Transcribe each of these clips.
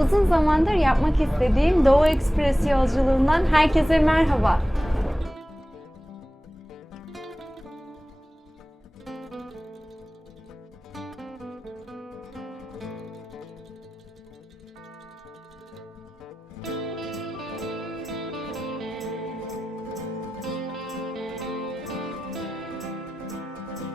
Uzun zamandır yapmak istediğim Doğu Ekspres yolculuğundan herkese merhaba.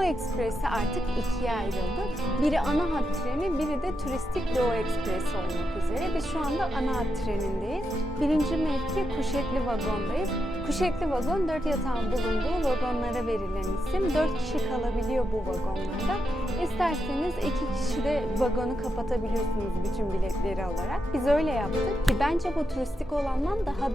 Doğu Ekspresi artık ikiye ayrıldı. Biri ana hat treni, biri de turistik Doğu Ekspresi olmak üzere. Biz şu anda ana hat trenindeyiz. Birinci mevki kuşetli vagondayız. Kuşetli vagon dört yatağın bulunduğu vagonlara verilen isim. Dört kişi kalabiliyor bu vagonlarda. İsterseniz iki kişi de vagonu kapatabiliyorsunuz bütün biletleri alarak. Biz öyle yaptık ki bence bu turistik olandan daha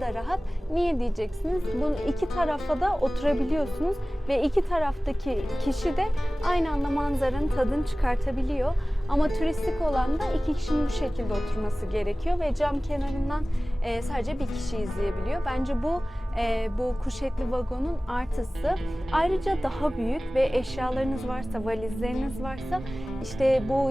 da rahat. Niye diyeceksiniz? Bunu iki tarafa da oturabiliyorsunuz ve iki taraftaki kişi de aynı anda manzaranın tadını çıkartabiliyor. Ama turistik olan da iki kişinin bu şekilde oturması gerekiyor ve cam kenarından e, sadece bir kişi izleyebiliyor. Bence bu e, bu kuşetli vagonun artısı. Ayrıca daha büyük ve eşyalarınız varsa, valizleriniz varsa işte bu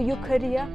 yukarıya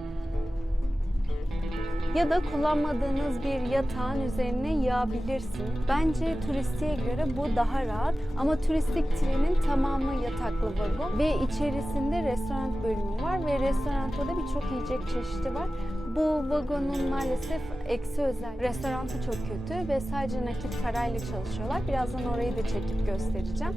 ya da kullanmadığınız bir yatağın üzerine yağabilirsiniz. Bence turistiğe göre bu daha rahat ama turistik trenin tamamı yataklı vagon ve içerisinde restoran bölümü var ve restoranda da birçok yiyecek çeşidi var. Bu vagonun maalesef eksi özel. Restorantı çok kötü ve sadece nakit parayla çalışıyorlar. Birazdan orayı da çekip göstereceğim.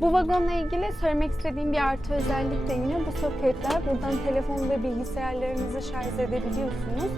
Bu vagonla ilgili söylemek istediğim bir artı özellik de yine bu soketler. Buradan telefon ve bilgisayarlarınızı şarj edebiliyorsunuz.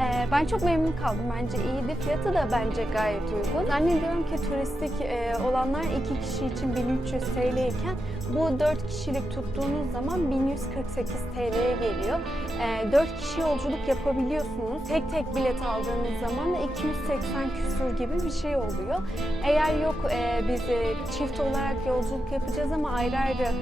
Ee, ben çok memnun kaldım. Bence iyiydi. Fiyatı da bence gayet uygun. Zannediyorum ki turistik e, olanlar iki kişi için 1300 TL iken bu 4 kişilik tuttuğunuz zaman 1148 TL'ye geliyor. E, 4 kişi yolculuk yapabiliyorsunuz. Tek tek bilet aldığınız zaman da 280 küsur gibi bir şey oluyor. Eğer yok e, biz e, çift olarak yolculuk yapacağız ama ayrı ayrı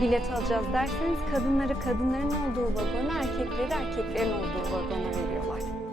bilet alacağız derseniz kadınları kadınların olduğu vagona, erkekleri erkeklerin olduğu vagona veriyorlar.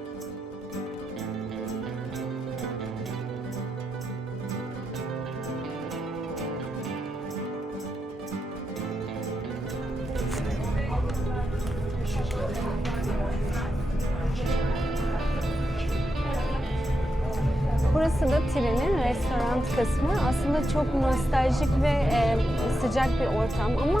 Burası da trenin restoran kısmı. Aslında çok nostaljik ve e, sıcak bir ortam ama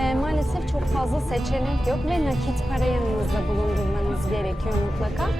e, maalesef çok fazla seçenek yok ve nakit para yanınızda bulundurmanız gerekiyor mutlaka.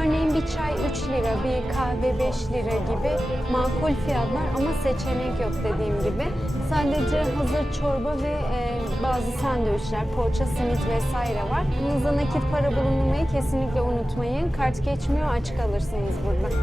Örneğin bir çay 3 lira, bir kahve 5 lira gibi makul fiyatlar ama seçenek yok dediğim gibi. Sadece hazır çorba ve e, bazı sandviçler, poğaça, simit vesaire var. Yanınızda nakit para bulundurmayı kesinlikle unutmayın. Kart geçmiyor, aç kalırsınız burada.